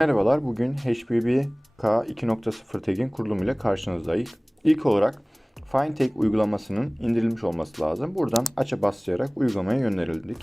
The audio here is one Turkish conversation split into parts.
Merhabalar, bugün HPB K2.0 tag'in kurulumu ile karşınızdayız. İlk olarak Find Tag uygulamasının indirilmiş olması lazım. Buradan aç'a basayarak uygulamaya yönlendirildik.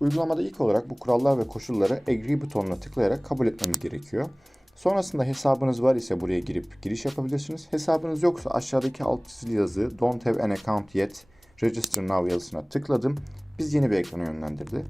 Uygulamada ilk olarak bu kurallar ve koşulları Agree butonuna tıklayarak kabul etmemiz gerekiyor. Sonrasında hesabınız var ise buraya girip giriş yapabilirsiniz. Hesabınız yoksa aşağıdaki alt çizili yazı Don't have an account yet, register now yazısına tıkladım. Biz yeni bir ekrana yönlendirdi.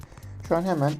Şu an hemen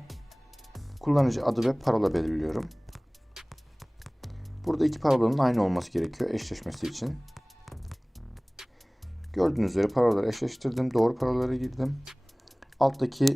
kullanıcı adı ve parola belirliyorum. Burada iki parolanın aynı olması gerekiyor eşleşmesi için. Gördüğünüz üzere parolaları eşleştirdim. Doğru parolalara girdim. Alttaki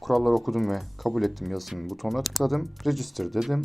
kuralları okudum ve kabul ettim yazısının butonuna tıkladım. Register dedim.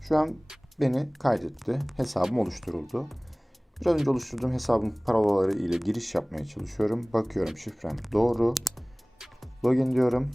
Şu an beni kaydetti. Hesabım oluşturuldu. Biraz önce oluşturduğum hesabın parolaları ile giriş yapmaya çalışıyorum. Bakıyorum şifrem doğru. Login diyorum.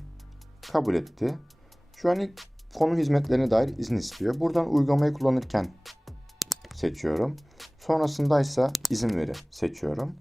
Kabul etti. Şu an ilk konu hizmetlerine dair izin istiyor. Buradan uygulamayı kullanırken seçiyorum. Sonrasında ise izin veri seçiyorum.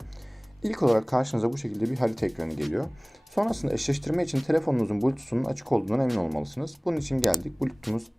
İlk olarak karşınıza bu şekilde bir harita ekranı geliyor. Sonrasında eşleştirme için telefonunuzun Bluetooth'unun açık olduğundan emin olmalısınız. Bunun için geldik. Bluetooth'umuz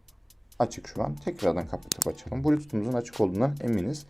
açık şu an. Tekrardan kapatıp açalım. Bluetooth'umuzun açık olduğundan eminiz.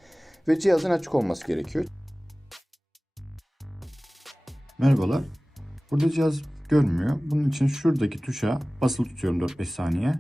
Ve cihazın açık olması gerekiyor. Merhabalar. Burada cihaz görmüyor. Bunun için şuradaki tuşa basılı tutuyorum 4-5 saniye.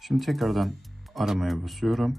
Şimdi tekrardan aramaya basıyorum.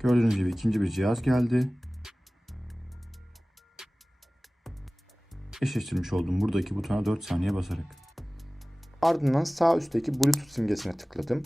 Gördüğünüz gibi ikinci bir cihaz geldi. Eşleştirmiş olduğum buradaki butona 4 saniye basarak. Ardından sağ üstteki Bluetooth simgesine tıkladım.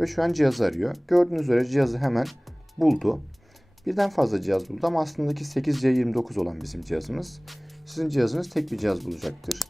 Ve şu an cihazı arıyor. Gördüğünüz üzere cihazı hemen buldu. Birden fazla cihaz buldu ama aslındaki 8C29 olan bizim cihazımız. Sizin cihazınız tek bir cihaz bulacaktır.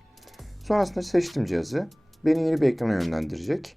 Sonrasında seçtim cihazı. Beni yeni bir ekrana yönlendirecek.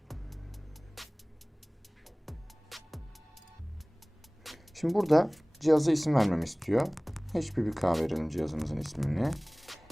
Şimdi burada cihaza isim vermemi istiyor. HPBK verelim cihazımızın ismini.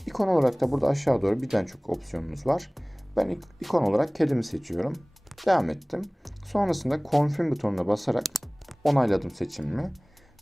İkon olarak da burada aşağı doğru birden çok opsiyonumuz var. Ben ikon olarak kedimi seçiyorum. Devam ettim. Sonrasında confirm butonuna basarak onayladım seçimimi.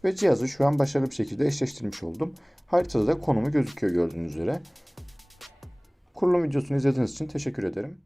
Ve cihazı şu an başarılı bir şekilde eşleştirmiş oldum. Haritada da konumu gözüküyor gördüğünüz üzere. Kurulum videosunu izlediğiniz için teşekkür ederim.